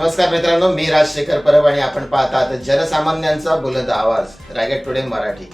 नमस्कार मित्रांनो मी राजशेखर परब आणि आपण पाहतात जनसामान्यांचा बुलंद आवाज रायगड टुडे मराठी.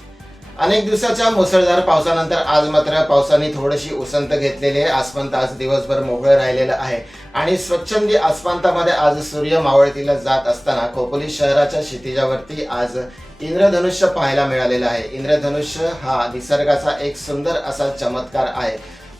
अनेक दिवसाच्या मुसळधार पावसानंतर आज मात्र पावसाने थोडीशी उसंत घेतलेली आहे. आसमंत आज दिवसभर मोकळं राहिलेलं आहे. आणि स्वच्छंदी आसमंतामध्ये आज सूर्य मावळतीला जात असताना खोपोली शहराच्या क्षितिजावरती आज इंद्रधनुष्य पाहायला मिळालेलं आहे. इंद्रधनुष्य हा निसर्गाचा एक सुंदर असा चमत्कार आहे.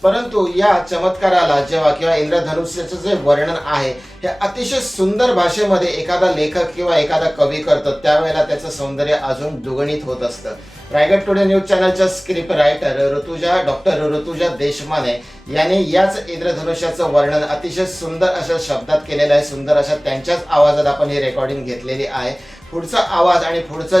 परंतु या चमत्काराला जेव्हा किंवा इंद्रधनुष्याचं जे वर्णन आहे हे अतिशय सुंदर भाषेमध्ये एखादा लेखक किंवा एखादा कवी करतो त्यावेळेला त्याचं सौंदर्य अजून दुगणित होत असतं. रायगड टुडे न्यूज चॅनलच्या script writer Rutuja doctor Rutuja Deshmane यांनी याच इंद्रधनुष्याचं वर्णन अतिशय सुंदर अशा शब्दात केलेलं आहे सुंदर अशा त्यांच्याच आवाजात आपण ही रेकॉर्डिंग घेतलेली आहे. पुढचा आवाज आणि पुढचं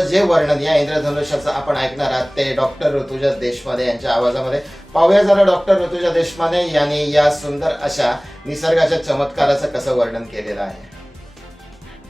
जे वर्णन या इंद्रधनुष्याचं आपण ऐकणार आहात ते डॉक्टर ऋतुजा देशमाने यांच्या आवाजामध्ये. पाहूया जरा डॉक्टर ऋतुजा देशमाने यांनी या सुंदर अशा निसर्गाच्या चमत्काराचं कसं वर्णन केलेलं आहे.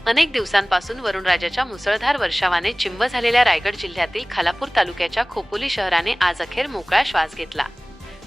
अनेक दिवसांपासून वरुणराजाच्या मुसळधार वर्षावाने चिंब झालेल्या रायगड जिल्ह्यातील खालापूर तालुक्याच्या खोपोली शहराने आज अखेर मोकळा श्वास घेतला.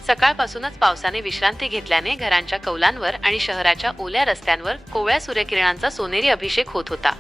सकाळपासूनच पावसाने विश्रांती घेतल्याने घरांच्या कौलांवर आणि शहराच्या ओल्या रस्त्यांवर कोवळ्या सूर्यकिरणांचा सोनेरी अभिषेक होत होता.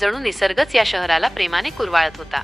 जणू निसर्गच या शहराला प्रेमाने कुरवाळत होता.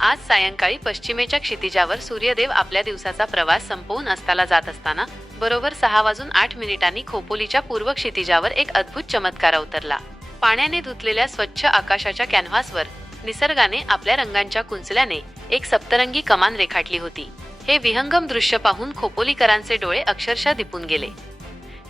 आज सायंकाळी पश्चिमेच्या क्षितिजावर सूर्यदेव आपल्या दिवसाचा प्रवास संपवून अस्ताला जात असताना बरोबर सहा वाजून आठ मिनिटांनी खोपोलीच्या पूर्व क्षितिजावर एक अद्भुत चमत्कार अवतरला पाण्याने धुतलेल्या स्वच्छ आकाशाच्या कॅनव्हासवर निसर्गाने आपल्या रंगांच्या कुंचल्याने एक सप्तरंगी कमान रेखाटली होती. हे विहंगम दृश्य पाहून खोपोलीकरांचे डोळे अक्षरशः दिपून गेले.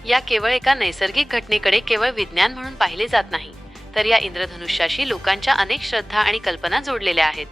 या केवळ एका नैसर्गिक घटनेकडे केवळ विज्ञान म्हणून पाहिले जात नाही. तर या इंद्रधनुष्याशी लोकांच्या अनेक श्रद्धा आणि कल्पना जोडलेल्या आहेत.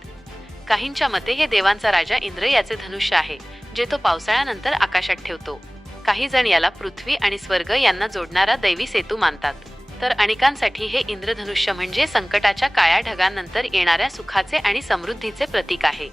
काहींच्या मते हे देवांचा राजा इंद्र याचे धनुष्य आहे जे तो पावसाळ्यानंतर आकाशात ठेवतो. काही जण याला पृथ्वी आणि स्वर्ग यांना जोडणारा दैवी सेतू मानतात. तर अनेकांसाठी हे इंद्रधनुष्य म्हणजे संकटाच्या काळ्या ढगांनंतर येणाऱ्या सुखाचे आणि समृद्धीचे प्रतीक आहे.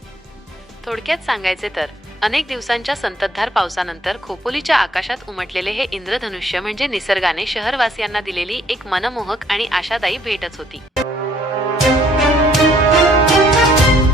थोडक्यात सांगायचे तर अनेक दिवसांच्या संततधार पावसानंतर खोपोलीच्या आकाशात उमटलेले हे इंद्रधनुष्य म्हणजे निसर्गाने शहरवासियांना दिलेली एक मनमोहक आणि आशादायी भेटच होती.